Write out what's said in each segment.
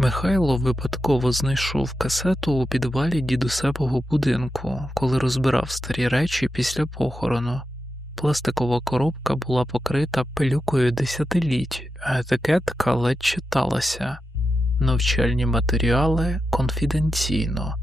Михайло випадково знайшов касету у підвалі дідусевого будинку, коли розбирав старі речі після похорону. Пластикова коробка була покрита пилюкою десятиліть, а етикетка ледь читалася. Навчальні матеріали конфіденційно,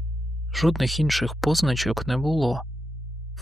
жодних інших позначок не було.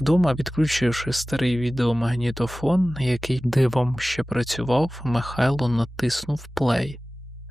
Вдома, відключивши старий відеомагнітофон, який дивом ще працював, Михайло натиснув плей.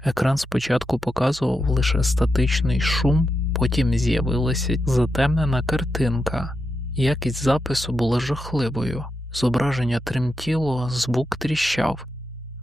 Екран спочатку показував лише статичний шум, потім з'явилася затемнена картинка. Якість запису була жахливою. Зображення тремтіло, звук тріщав.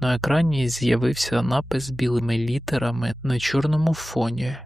На екрані з'явився напис білими літерами на чорному фоні.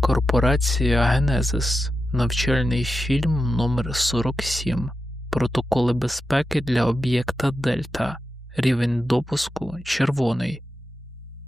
Корпорація Генезис. Навчальний фільм номер 47 Протоколи безпеки для об'єкта Дельта. Рівень допуску червоний.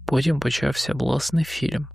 Потім почався власний фільм.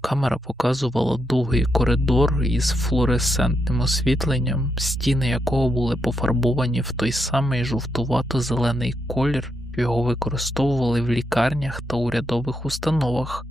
Камера показувала довгий коридор із флуоресцентним освітленням, стіни якого були пофарбовані в той самий жовтувато-зелений колір, його використовували в лікарнях та урядових установах.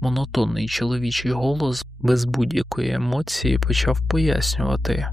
Монотонний чоловічий голос без будь-якої емоції почав пояснювати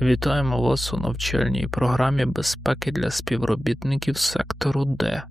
Вітаємо вас у навчальній програмі безпеки для співробітників сектору Д.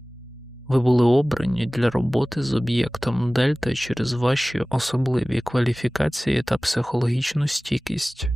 Ви були обрані для роботи з об'єктом Дельта через ваші особливі кваліфікації та психологічну стійкість.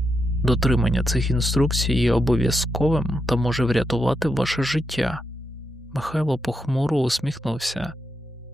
Дотримання цих інструкцій є обов'язковим та може врятувати ваше життя. Михайло похмуро усміхнувся.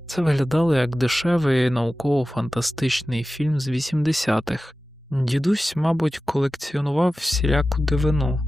Це виглядало як дешевий науково-фантастичний фільм з 80-х. Дідусь, мабуть, колекціонував всіляку дивину.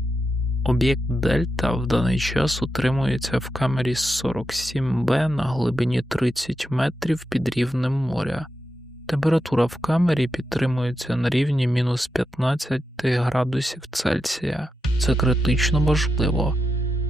Об'єкт Дельта в даний час утримується в камері 47Б на глибині 30 метрів під рівнем моря. Температура в камері підтримується на рівні мінус 15 градусів Цельсія. Це критично важливо.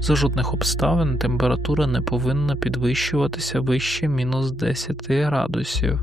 За жодних обставин температура не повинна підвищуватися вище мінус 10 градусів.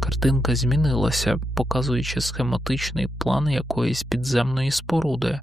Картинка змінилася, показуючи схематичний план якоїсь підземної споруди.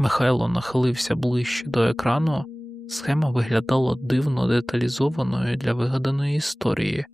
Михайло нахилився ближче до екрану, схема виглядала дивно деталізованою для вигаданої історії.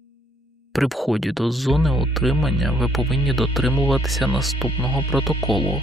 При вході до зони утримання ви повинні дотримуватися наступного протоколу.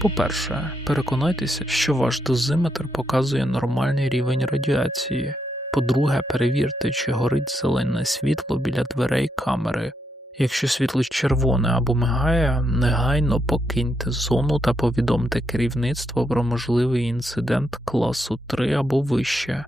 По-перше, переконайтеся, що ваш дозиметр показує нормальний рівень радіації. По-друге, перевірте, чи горить зелене світло біля дверей камери. Якщо світло червоне або мигає, негайно покиньте зону та повідомте керівництво про можливий інцидент класу 3 або вище.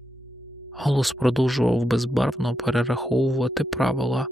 Голос продовжував безбарвно перераховувати правила,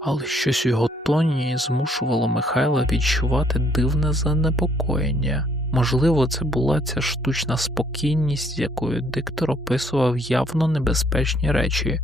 але щось у його тоні змушувало Михайла відчувати дивне занепокоєння. Можливо, це була ця штучна спокійність, якою диктор описував явно небезпечні речі.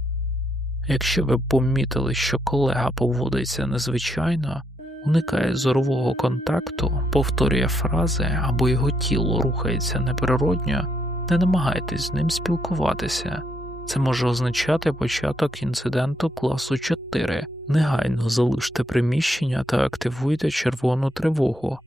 Якщо ви помітили, що колега поводиться незвичайно, уникає зорового контакту, повторює фрази або його тіло рухається неприродньо, не намагайтесь з ним спілкуватися. Це може означати початок інциденту класу 4. Негайно залиште приміщення та активуйте червону тривогу.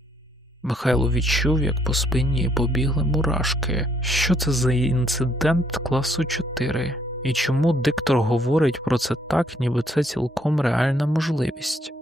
Михайло відчув, як по спині побігли мурашки. Що це за інцидент класу 4? І чому диктор говорить про це так, ніби це цілком реальна можливість?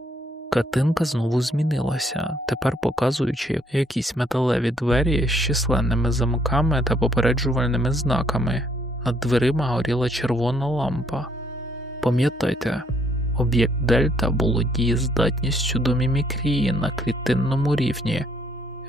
Катинка знову змінилася, тепер показуючи якісь металеві двері з численними замками та попереджувальними знаками. Над дверима горіла червона лампа. Пам'ятайте, об'єкт Дельта було дієздатністю до мімікрії на клітинному рівні.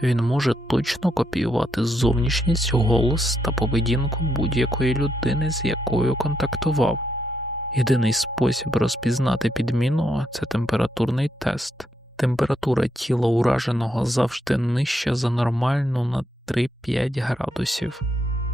Він може точно копіювати зовнішність, голос та поведінку будь-якої людини, з якою контактував. Єдиний спосіб розпізнати підміну це температурний тест. Температура тіла ураженого завжди нижча за нормальну на 3-5 градусів.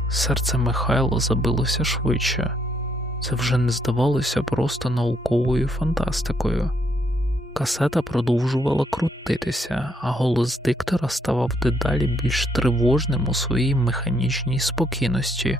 Серце Михайло забилося швидше, це вже не здавалося просто науковою фантастикою. Касета продовжувала крутитися, а голос диктора ставав дедалі більш тривожним у своїй механічній спокійності.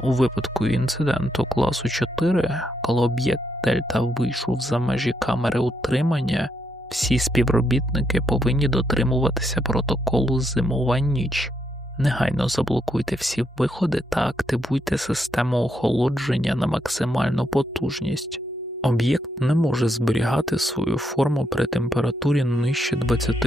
У випадку інциденту класу 4, коли об'єкт Дельта вийшов за межі камери утримання, всі співробітники повинні дотримуватися протоколу Зимова ніч. Негайно заблокуйте всі виходи та активуйте систему охолодження на максимальну потужність. Об'єкт не може зберігати свою форму при температурі нижче 20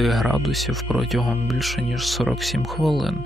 градусів протягом більше ніж 47 хвилин.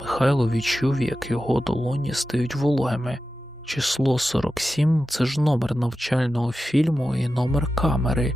Михайло відчув, як його долоні стають вологими. Число 47 це ж номер навчального фільму і номер камери,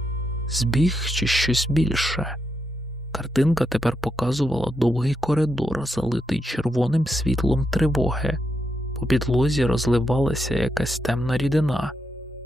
збіг чи щось більше. Картинка тепер показувала довгий коридор, залитий червоним світлом тривоги. По підлозі розливалася якась темна рідина,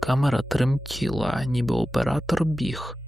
камера тремтіла, ніби оператор біг.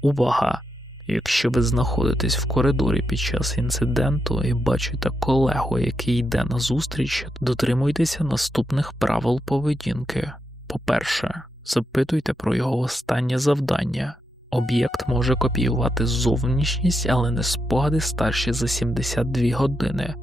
Увага! Якщо ви знаходитесь в коридорі під час інциденту і бачите колегу, який йде на зустріч, дотримуйтеся наступних правил поведінки. По-перше, запитуйте про його останнє завдання. Об'єкт може копіювати зовнішність, але не спогади старші за 72 години.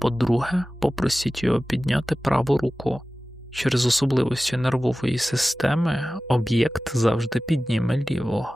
По-друге, попросіть його підняти праву руку. Через особливості нервової системи об'єкт завжди підніме ліву.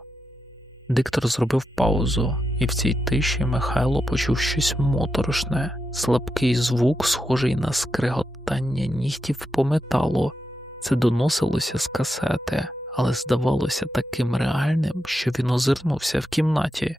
Диктор зробив паузу, і в цій тиші Михайло почув щось моторошне, слабкий звук, схожий на скриготання нігтів по металу. Це доносилося з касети, але здавалося таким реальним, що він озирнувся в кімнаті.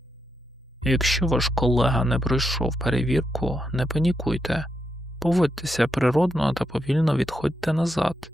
Якщо ваш колега не пройшов перевірку, не панікуйте, поводьтеся природно та повільно відходьте назад.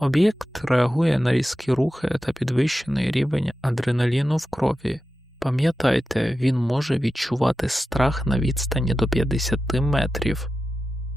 Об'єкт реагує на різкі рухи та підвищений рівень адреналіну в крові. Пам'ятайте, він може відчувати страх на відстані до 50 метрів.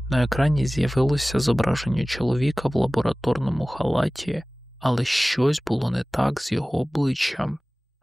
На екрані з'явилося зображення чоловіка в лабораторному халаті, але щось було не так з його обличчям.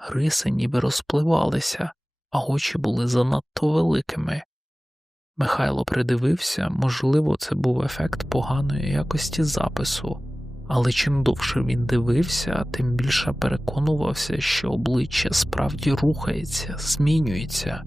Риси ніби розпливалися, а очі були занадто великими. Михайло придивився, можливо, це був ефект поганої якості запису, але чим довше він дивився, тим більше переконувався, що обличчя справді рухається, змінюється.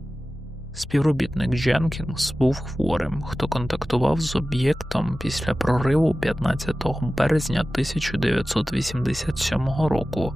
Співробітник Дженкінс був хворим, хто контактував з об'єктом після прориву 15 березня 1987 року.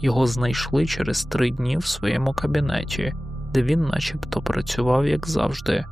Його знайшли через три дні в своєму кабінеті, де він начебто працював як завжди.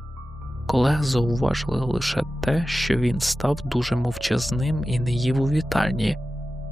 Колеги зауважили лише те, що він став дуже мовчазним і не їв у вітальні.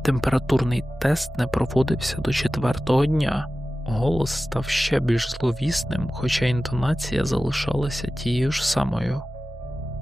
Температурний тест не проводився до четвертого дня. Голос став ще більш зловісним, хоча інтонація залишалася тією ж самою.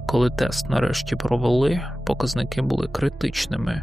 Коли тест нарешті провели, показники були критичними.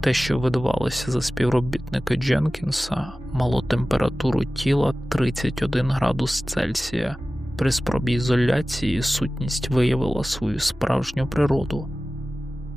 Те, що видавалося за співробітника Дженкінса, мало температуру тіла 31 градус Цельсія. При спробі ізоляції сутність виявила свою справжню природу.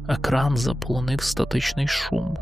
Екран заполонив статичний шум.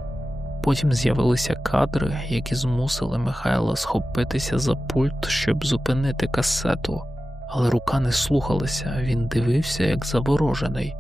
Потім з'явилися кадри, які змусили Михайла схопитися за пульт, щоб зупинити касету, але рука не слухалася, він дивився, як заворожений.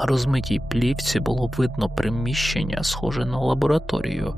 На розмитій плівці було видно приміщення, схоже на лабораторію.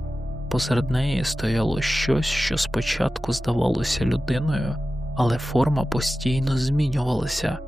Посеред неї стояло щось, що спочатку здавалося людиною, але форма постійно змінювалася.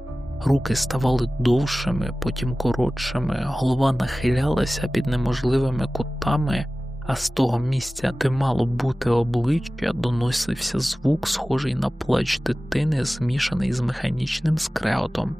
Руки ставали довшими, потім коротшими, голова нахилялася під неможливими кутами, а з того місця, де мало бути обличчя, доносився звук, схожий на плач дитини, змішаний з механічним скреотом.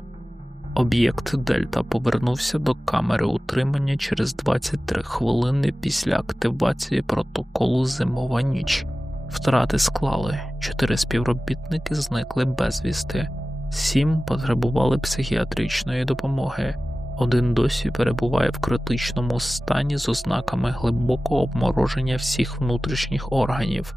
Об'єкт Дельта повернувся до камери утримання через 23 хвилини після активації протоколу Зимова ніч. Втрати склали, чотири співробітники зникли безвісти, сім потребували психіатричної допомоги. Один досі перебуває в критичному стані з ознаками глибокого обмороження всіх внутрішніх органів.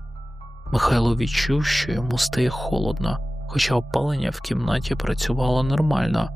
Михайло відчув, що йому стає холодно, хоча опалення в кімнаті працювало нормально.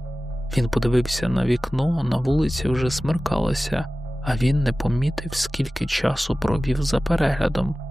Він подивився на вікно, на вулиці вже смеркалося, а він не помітив, скільки часу провів за переглядом.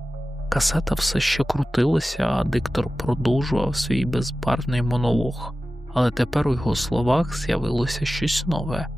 Касета все ще крутилася, а диктор продовжував свій безбарвний монолог, але тепер у його словах з'явилося щось нове,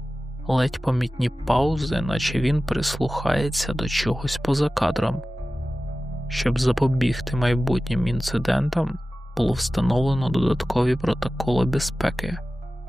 ледь помітні паузи, наче він прислухається до чогось поза кадром. Щоб запобігти майбутнім інцидентам, було встановлено додаткові протоколи безпеки,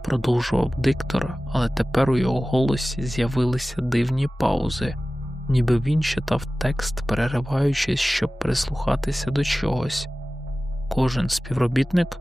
продовжував диктор, але тепер у його голосі з'явилися дивні паузи ніби він читав текст, перериваючись, щоб прислухатися до чогось. Кожен співробітник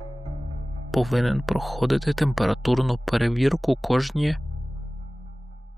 повинен проходити температурну перевірку кожні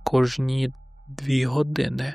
кожні дві години.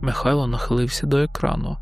Михайло нахилився до екрану.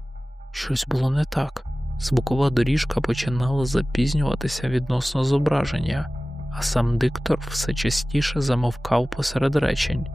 Щось було не так. Звукова доріжка починала запізнюватися відносно зображення, а сам диктор все частіше замовкав посеред речень.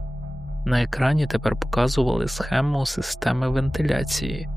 На екрані тепер показували схему системи вентиляції.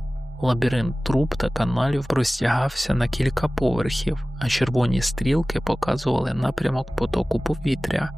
Лабіринт труб та каналів простягався на кілька поверхів, а червоні стрілки показували напрямок потоку повітря.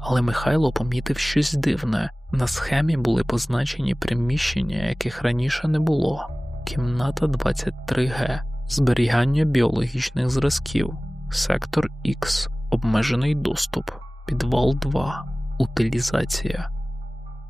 Але Михайло помітив щось дивне. На схемі були позначені приміщення, яких раніше не було. Кімната 23Г, зберігання біологічних зразків, сектор X, обмежений доступ, підвал 2, утилізація.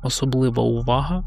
Особлива увага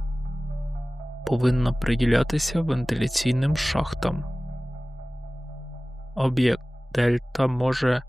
повинна приділятися вентиляційним шахтам. Об'єкт Дельта може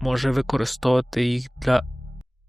може використовувати їх для,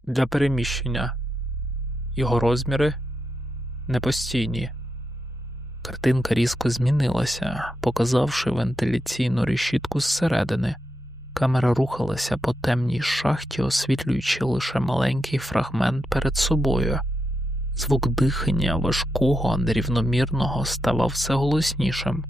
для переміщення. Його розміри непостійні. Картинка різко змінилася, показавши вентиляційну решітку зсередини. Камера рухалася по темній шахті, освітлюючи лише маленький фрагмент перед собою. Звук дихання важкого, нерівномірного ставав все голоснішим.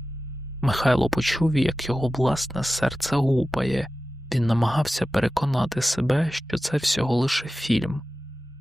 Михайло почув, як його власне серце гупає, він намагався переконати себе, що це всього лише фільм,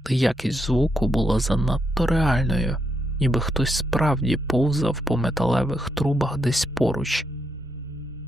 та якість звуку була занадто реальною, ніби хтось справді повзав по металевих трубах десь поруч.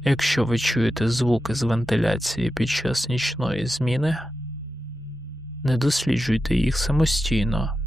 Якщо ви чуєте звуки з вентиляції під час нічної зміни, не досліджуйте їх самостійно.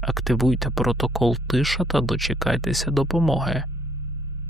Активуйте протокол тиша та дочекайтеся допомоги.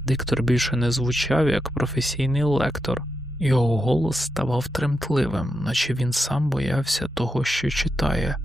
Диктор більше не звучав як професійний лектор, його голос ставав тремтливим, наче він сам боявся того, що читає.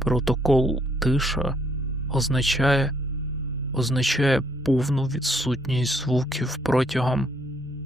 Протокол тиша означає означає повну відсутність звуків протягом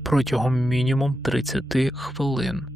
протягом мінімум 30 хвилин.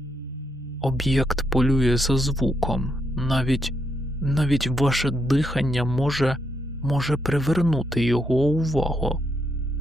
Об'єкт полює за звуком, навіть навіть ваше дихання може може привернути його увагу.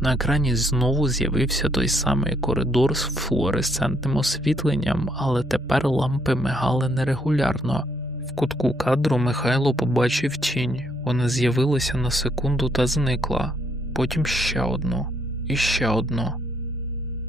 На екрані знову з'явився той самий коридор з флуоресцентним освітленням, але тепер лампи мигали нерегулярно. В кутку кадру Михайло побачив тінь, вона з'явилася на секунду та зникла, потім ще одну і ще одну.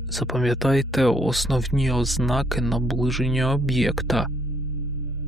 Запам'ятайте основні ознаки наближення об'єкта.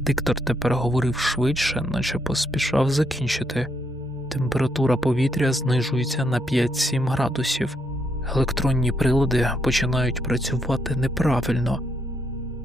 Диктор тепер говорив швидше, наче поспішав закінчити. Температура повітря знижується на 5-7 градусів, електронні прилади починають працювати неправильно.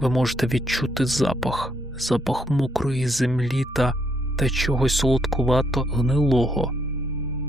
Ви можете відчути запах, запах мокрої землі та, та чогось солодкувато гнилого.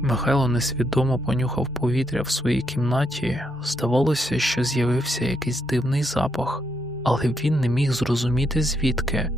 Михайло несвідомо понюхав повітря в своїй кімнаті, здавалося, що з'явився якийсь дивний запах, але він не міг зрозуміти звідки.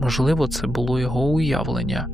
Можливо, це було його уявлення.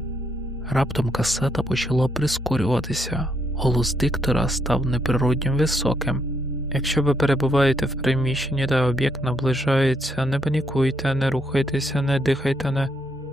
Раптом касета почала прискорюватися, голос диктора став неприродньо високим. Якщо ви перебуваєте в приміщенні та об'єкт наближається, не панікуйте, не рухайтеся, не дихайте, не.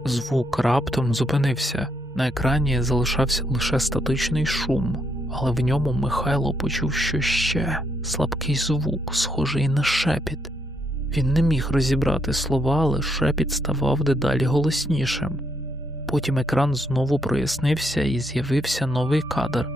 Звук раптом зупинився. На екрані залишався лише статичний шум, але в ньому Михайло почув що ще слабкий звук, схожий на шепіт. Він не міг розібрати слова, але шепіт ставав дедалі голоснішим. Потім екран знову прояснився і з'явився новий кадр.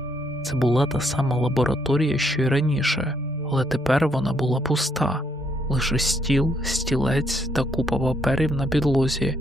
Це була та сама лабораторія, що й раніше, але тепер вона була пуста, лише стіл, стілець та купа паперів на підлозі,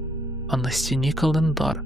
а на стіні календар.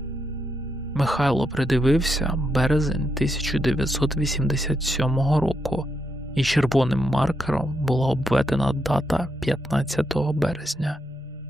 Михайло придивився березень 1987 року, і червоним маркером була обведена дата 15 березня.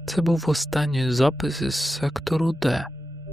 Це був останній запис із сектору Д.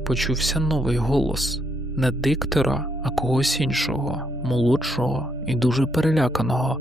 Почувся новий голос не диктора, а когось іншого, молодшого і дуже переляканого.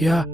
Я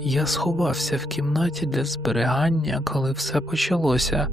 я сховався в кімнаті для зберігання, коли все почалося,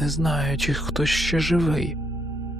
не знаю, чи хтось ще живий.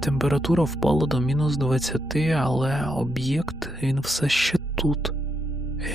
Температура впала до мінус 20, але об'єкт він все ще тут.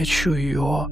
Я чую його,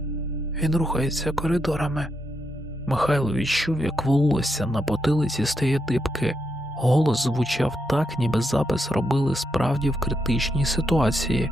він рухається коридорами. Михайло відчув, як волосся на потилиці стає дибки. Голос звучав так, ніби запис робили справді в критичній ситуації.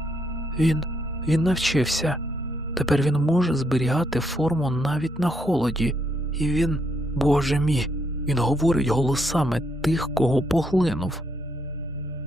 Він він навчився. Тепер він може зберігати форму навіть на холоді, і він, Боже мій, він говорить голосами тих, кого поглинув.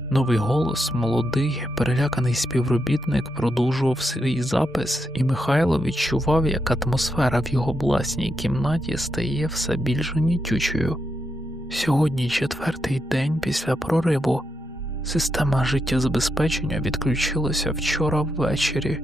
Новий голос, молодий, переляканий співробітник продовжував свій запис, і Михайло відчував, як атмосфера в його власній кімнаті стає все більш гнітючою. Сьогодні четвертий день після прориву. Система життєзабезпечення відключилася вчора ввечері.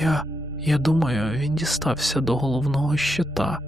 Я я думаю, він дістався до головного щита.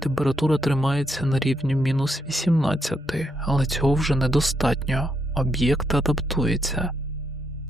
Температура тримається на рівні мінус 18, але цього вже недостатньо. Об'єкт адаптується.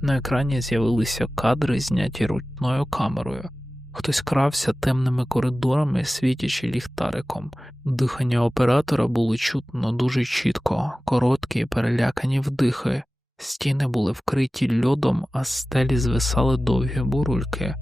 На екрані з'явилися кадри, зняті ручною камерою. Хтось крався темними коридорами, світячи ліхтариком. Дихання оператора було чутно дуже чітко, короткі, перелякані вдихи. Стіни були вкриті льодом, а стелі звисали довгі бурульки.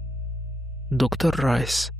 Доктор Райс.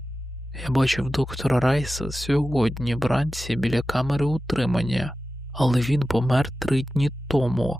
Я бачив доктора Райса сьогодні вранці біля камери утримання, але він помер три дні тому.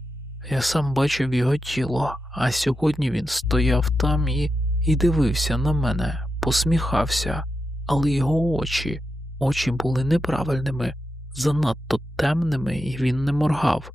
Я сам бачив його тіло, а сьогодні він стояв там і, і дивився на мене, посміхався, але його очі, очі були неправильними, занадто темними, і він не моргав.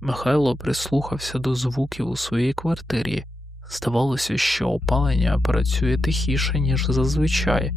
Михайло прислухався до звуків у своїй квартирі. Здавалося, що опалення працює тихіше, ніж зазвичай,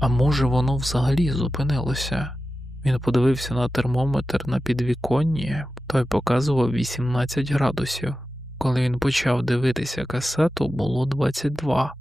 а може, воно взагалі зупинилося. Він подивився на термометр на підвіконні, той показував 18 градусів. Коли він почав дивитися касету, було 22.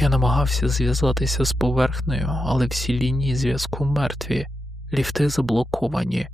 Я намагався зв'язатися з поверхнею, але всі лінії зв'язку мертві, ліфти заблоковані,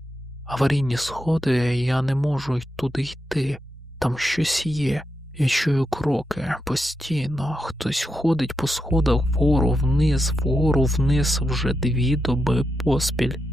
аварійні сходи, я не можу туди йти, там щось є. Я чую кроки постійно, хтось ходить по сходах вгору вниз, вгору вниз вже дві доби поспіль.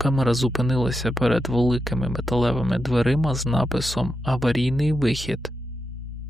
Камера зупинилася перед великими металевими дверима з написом Аварійний вихід.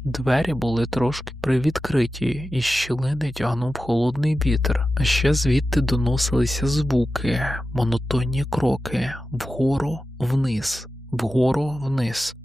Двері були трошки привідкриті, і щілини тягнув холодний вітер, а ще звідти доносилися звуки, монотонні кроки вгору вниз, вгору вниз.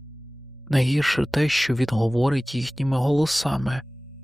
Найгірше те, що він говорить їхніми голосами.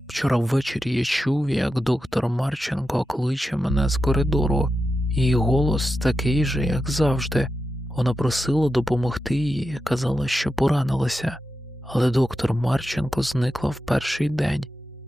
Вчора ввечері я чув, як доктор Марченко кличе мене з коридору, Її голос такий же, як завжди. Вона просила допомогти їй, казала, що поранилася, але доктор Марченко зникла в перший день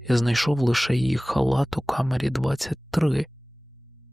Я знайшов лише її халат у камері 23.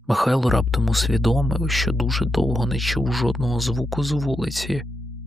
Михайло раптом усвідомив, що дуже довго не чув жодного звуку з вулиці.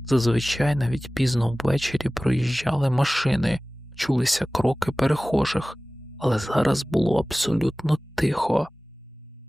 Зазвичай навіть пізно ввечері проїжджали машини, чулися кроки перехожих, але зараз було абсолютно тихо.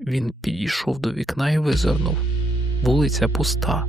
Він підійшов до вікна і визирнув. Вулиця пуста,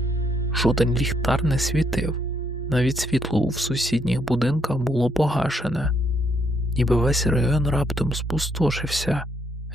жоден ліхтар не світив, навіть світло в сусідніх будинках було погашене, ніби весь район раптом спустошився.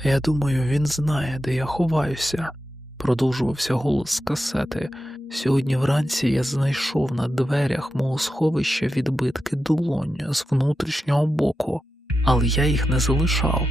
Я думаю, він знає, де я ховаюся, продовжувався голос з касети. Сьогодні вранці я знайшов на дверях мого сховища відбитки долоння з внутрішнього боку, але я їх не залишав.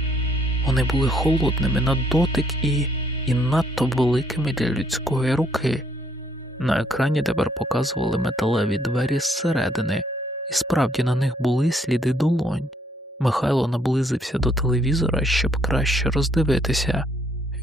Вони були холодними на дотик і, і надто великими для людської руки. На екрані тепер показували металеві двері зсередини, і справді на них були сліди долонь. Михайло наблизився до телевізора, щоб краще роздивитися.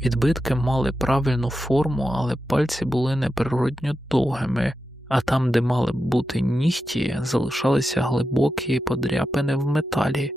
Відбитки мали правильну форму, але пальці були неприродньо довгими, а там, де мали б бути нігті, залишалися глибокі подряпини в металі.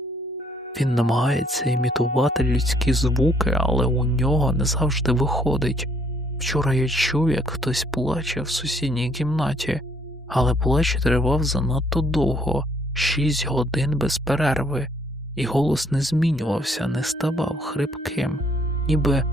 Він намагається імітувати людські звуки, але у нього не завжди виходить. Вчора я чув, як хтось плаче в сусідній кімнаті, але плач тривав занадто довго, шість годин без перерви, і голос не змінювався, не ставав хрипким, ніби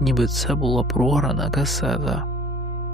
ніби це була програна касета.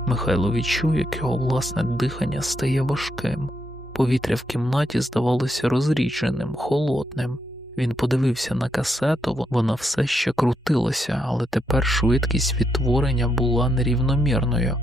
Михайло відчув, як його власне дихання стає важким, повітря в кімнаті здавалося розрідженим, холодним. Він подивився на касету, вона все ще крутилася, але тепер швидкість відтворення була нерівномірною.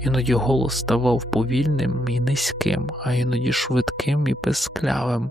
Іноді голос ставав повільним і низьким, а іноді швидким і песклявим.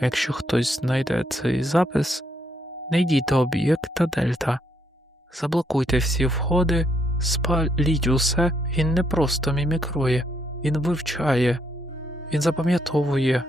Якщо хтось знайде цей запис, найдіть до об'єкта Дельта, заблокуйте всі входи, спаліть усе, він не просто мімікрує, він вивчає, він запам'ятовує,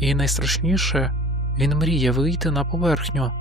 і найстрашніше. Він мріє вийти на поверхню.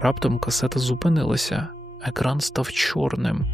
Раптом касета зупинилася, екран став чорним.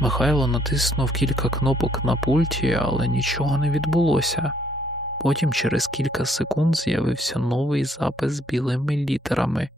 Михайло натиснув кілька кнопок на пульті, але нічого не відбулося. Потім через кілька секунд з'явився новий запис білими літерами.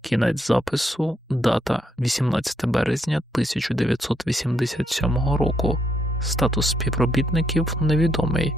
Кінець запису, дата 18 березня 1987 року. Статус співробітників невідомий,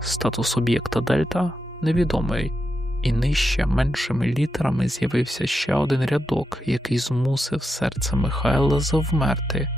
статус об'єкта Дельта невідомий, і нижче меншими літерами з'явився ще один рядок, який змусив серце Михайла завмерти.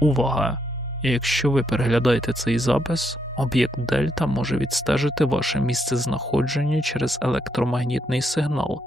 Увага! Якщо ви переглядаєте цей запис, об'єкт Дельта може відстежити ваше місце знаходження через електромагнітний сигнал.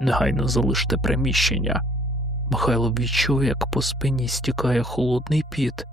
Негайно залиште приміщення. Михайло відчув, як по спині стікає холодний піт.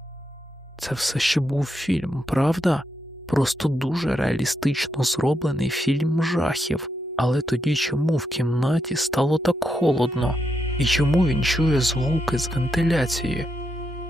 Це все ще був фільм, правда? Просто дуже реалістично зроблений фільм жахів. Але тоді чому в кімнаті стало так холодно, і чому він чує звуки з вентиляції?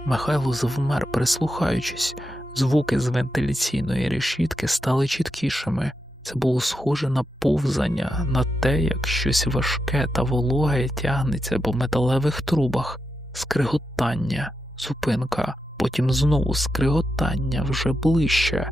Михайло завмер, прислухаючись, звуки з вентиляційної решітки стали чіткішими. Це було схоже на повзання, на те, як щось важке та вологе тягнеться по металевих трубах, скриготання, зупинка, потім знову скриготання вже ближче.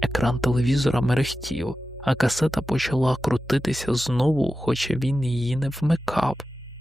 Екран телевізора мерехтів, а касета почала крутитися знову, хоча він її не вмикав.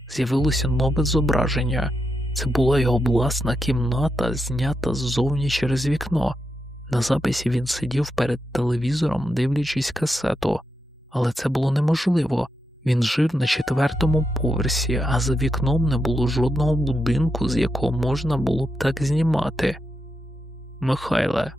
З'явилося нове зображення. Це була його власна кімната, знята ззовні через вікно. На записі він сидів перед телевізором, дивлячись касету, але це було неможливо. Він жив на четвертому поверсі, а за вікном не було жодного будинку, з якого можна було б так знімати. Михайле,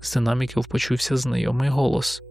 з динаміків почувся знайомий голос.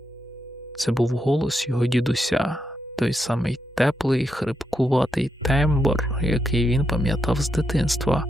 Це був голос його дідуся, той самий теплий, хрипкуватий тембр, який він пам'ятав з дитинства.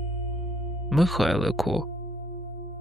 Михайлику.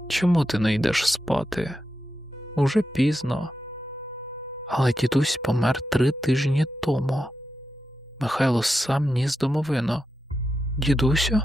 Чому ти не йдеш спати? Уже пізно. Але дідусь помер три тижні тому. Михайло сам ніс домовину. Дідусю?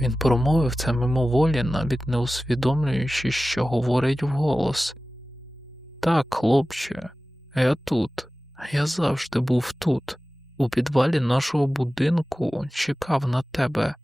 Він промовив це мимоволі, навіть не усвідомлюючи, що говорить вголос. Так, хлопче, я тут, я завжди був тут, у підвалі нашого будинку чекав на тебе.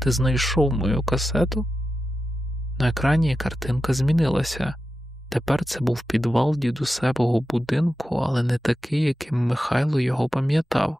Ти знайшов мою касету? На екрані картинка змінилася. Тепер це був підвал дідусевого будинку, але не такий, яким Михайло його пам'ятав.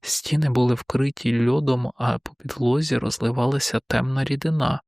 Стіни були вкриті льодом, а по підлозі розливалася темна рідина.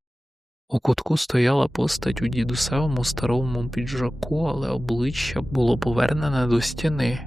У кутку стояла постать у дідусевому старому піджаку, але обличчя було повернене до стіни.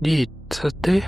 Дід, це ти?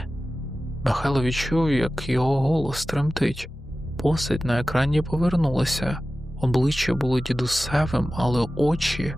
Михайло відчув, як його голос тремтить. Постать на екрані повернулася. Обличчя було дідусевим, але очі,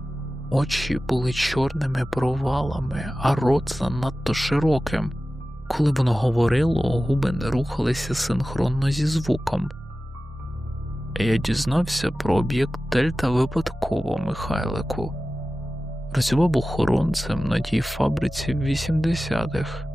очі були чорними провалами, а рот занадто широким. Коли воно говорило, губи не рухалися синхронно зі звуком. Я дізнався про об'єкт Дельта випадково, Михайлику. Працював охоронцем на тій фабриці в 80-х.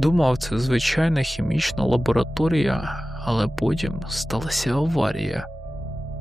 Думав, це звичайна хімічна лабораторія, але потім сталася аварія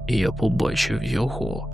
і я побачив його,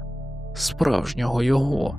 справжнього його.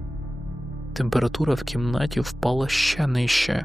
Температура в кімнаті впала ще нижче.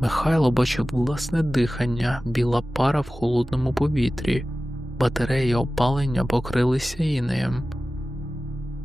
Михайло бачив власне дихання, біла пара в холодному повітрі, батареї опалення покрилися інеєм.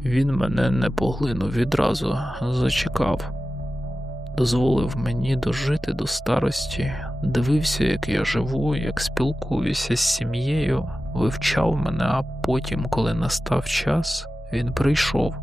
Він мене не поглинув відразу, зачекав, дозволив мені дожити до старості, дивився, як я живу, як спілкуюся з сім'єю, вивчав мене, а потім, коли настав час, він прийшов.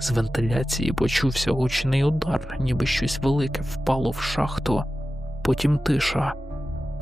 З вентиляції почувся гучний удар, ніби щось велике впало в шахту, потім тиша,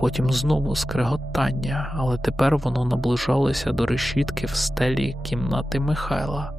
потім знову скреготання, але тепер воно наближалося до решітки в стелі кімнати Михайла.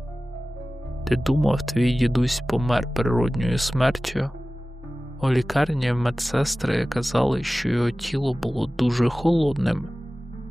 Ти думав, твій дідусь помер природньою смертю? У лікарні медсестри казали, що його тіло було дуже холодним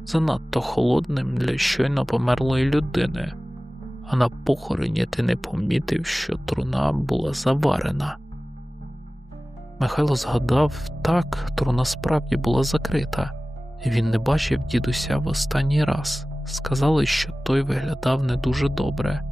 занадто холодним для щойно померлої людини, а на похороні ти не помітив, що труна була заварена. Михайло згадав так, труна справді була закрита, він не бачив дідуся в останній раз. Сказали, що той виглядав не дуже добре.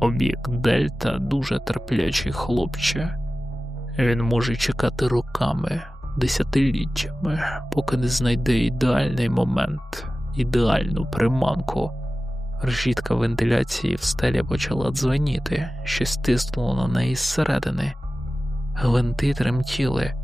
Об'єкт Дельта дуже терплячий хлопче, він може чекати роками, десятиліттями, поки не знайде ідеальний момент, ідеальну приманку. Решітка вентиляції в стелі почала дзвоніти, щось тиснуло на неї зсередини. Гвинти тремтіли.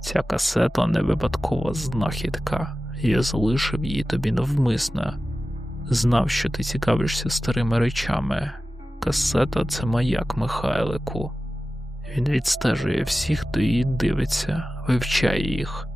Ця касета не випадкова знахідка, я залишив її тобі навмисно. Знав, що ти цікавишся старими речами. Касета це маяк Михайлику. Він відстежує всіх, хто її дивиться, вивчає їх,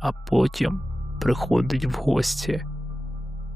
а потім приходить в гості.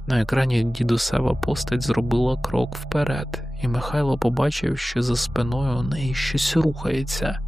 На екрані дідусева постать зробила крок вперед, і Михайло побачив, що за спиною у неї щось рухається,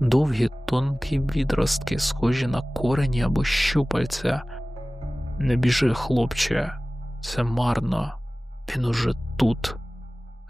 довгі тонкі відростки, схожі на корені або щупальця. Не біжи, хлопче, це марно, він уже тут.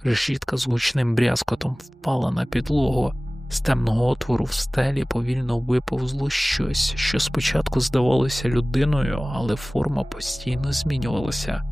Решітка з гучним брязкотом впала на підлогу. З темного отвору в стелі повільно виповзло щось, що спочатку здавалося людиною, але форма постійно змінювалася.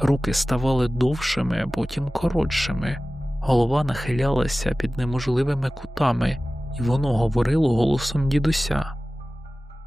Руки ставали довшими, потім коротшими, голова нахилялася під неможливими кутами, і воно говорило голосом дідуся.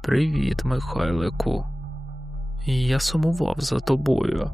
Привіт, Михайлику. І я сумував за тобою.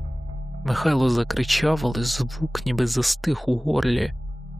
Михайло закричав, але звук ніби застиг у горлі.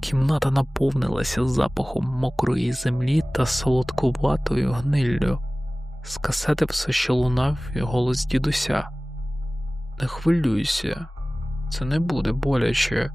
Кімната наповнилася запахом мокрої землі та солодкуватою гниллю. З касети все ще лунав і голос дідуся. Не хвилюйся, це не буде боляче,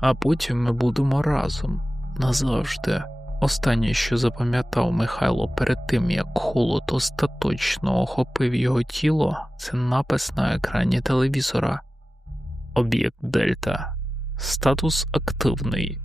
а потім ми будемо разом назавжди. Останнє, що запам'ятав Михайло перед тим, як холод остаточно охопив його тіло, це напис на екрані телевізора. Об'єкт Дельта. Статус активний.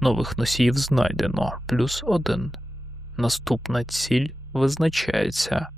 Нових носіїв знайдено плюс один. Наступна ціль визначається.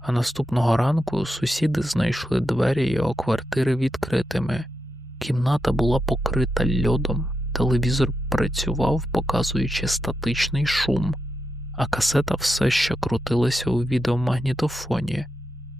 А наступного ранку сусіди знайшли двері його квартири відкритими. Кімната була покрита льодом, телевізор працював, показуючи статичний шум, а касета все ще крутилася у відеомагнітофоні.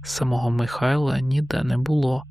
Самого Михайла ніде не було.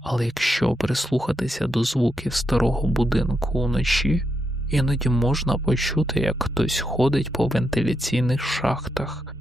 Але якщо прислухатися до звуків старого будинку уночі, іноді можна почути, як хтось ходить по вентиляційних шахтах,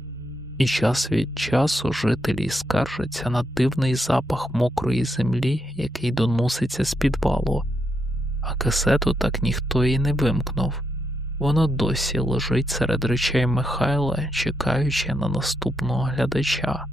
і час від часу жителі скаржаться на дивний запах мокрої землі, який доноситься з підвалу, а касету так ніхто і не вимкнув. Вона досі лежить серед речей Михайла, чекаючи на наступного глядача.